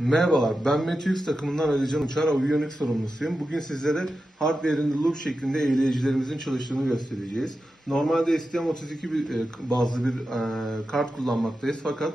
Merhabalar, ben Meteus takımından Alican Uçar, aviyonik sorumlusuyum. Bugün sizlere hardware loop şeklinde eğleyicilerimizin çalıştığını göstereceğiz. Normalde STM32 bir, e, bazlı bir e, kart kullanmaktayız fakat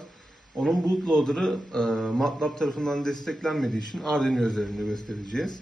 onun bootloader'ı e, MATLAB tarafından desteklenmediği için Arduino üzerinde göstereceğiz.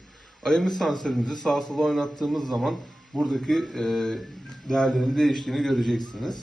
IMU sensörümüzü sağa sola oynattığımız zaman buradaki e, değerlerin değiştiğini göreceksiniz.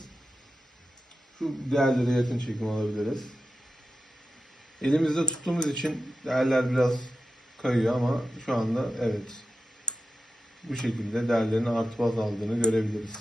Şu değerlere yakın çekim alabiliriz. Elimizde tuttuğumuz için değerler biraz kayıyor ama şu anda evet bu şekilde değerlerin artıp azaldığını görebiliriz.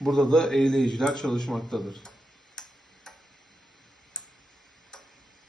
Burada da eğleyiciler çalışmaktadır.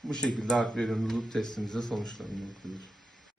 Bu şekilde hardware loop testimize sonuçlanmaktadır.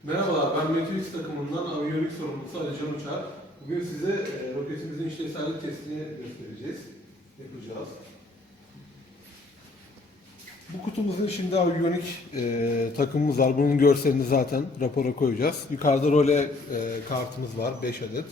Merhabalar, ben Meteorix takımından aviyonik sorumlusu Ali Can Uçar. Bugün size e, roketimizin işlevsellik testini göstereceğiz, yapacağız. Bu kutumuzun içinde aviyonik e, takımımız var. Bunun görselini zaten rapora koyacağız. Yukarıda role e, kartımız var 5 adet.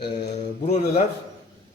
E, bu roleler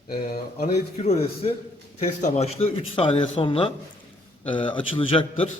e, ana etki rolesi test amaçlı 3 saniye sonra e, açılacaktır.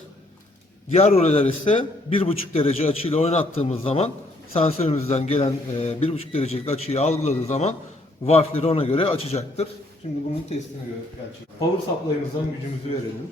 Diğer roleler ise 1,5 derece açıyla oynattığımız zaman sensörümüzden gelen e, 1,5 derecelik açıyı algıladığı zaman valfleri ona göre açacaktır. Şimdi bunun testini göre gerçek. Power supply'ımızdan gücümüzü verelim.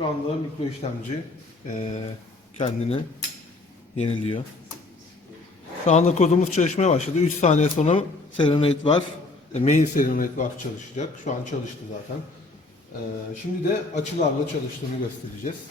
Şu anda mikro işlemci eee, kendini yeniliyor. Şu anda kodumuz çalışmaya başladı. 3 saniye sonra Serenade var. E, main Serenade var çalışacak. Şu an çalıştı zaten. Eee, şimdi de açılarla çalıştığını göstereceğiz.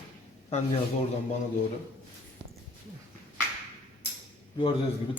Sen yaz oradan bana doğru. Gördüğünüz gibi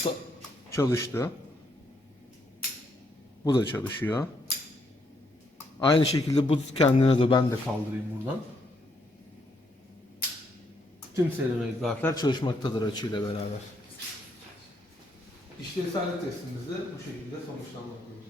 çalıştı. Bu da çalışıyor. Aynı şekilde bu kendine de ben de kaldırayım buradan. Tüm seri grafler çalışmaktadır açıyla beraber. İşlevsellik testimizde bu şekilde sonuçlanmaktadır.